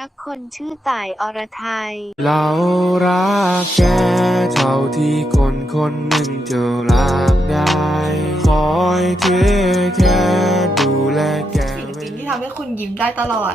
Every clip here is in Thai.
รักคนชื่อต่ายอรไทย เรารักแกเท่าที่คนคนหนึ่งจะรักได้ คอยเทแค่ดูแลแกสิ่งจริงที่ทำให้คุณยิ้มได้ตลอด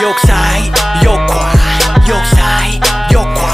โยกซ้าย โยกขวา โยกซ้าย โยกขวา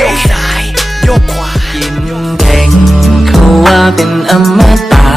โยกซ้าย โยกขวา กินเก่งเขาว่าเป็นอมตะ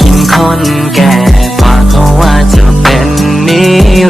กินคนแก่กว่าเขาว่าจะเป็นนิ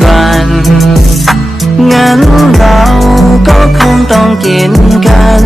รันดร์งั้นเราก็คงต้องกินกัน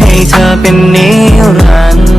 ให้เธอเป็นนิรันดร์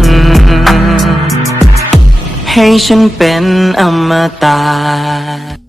ให้ฉันเป็นอมตะ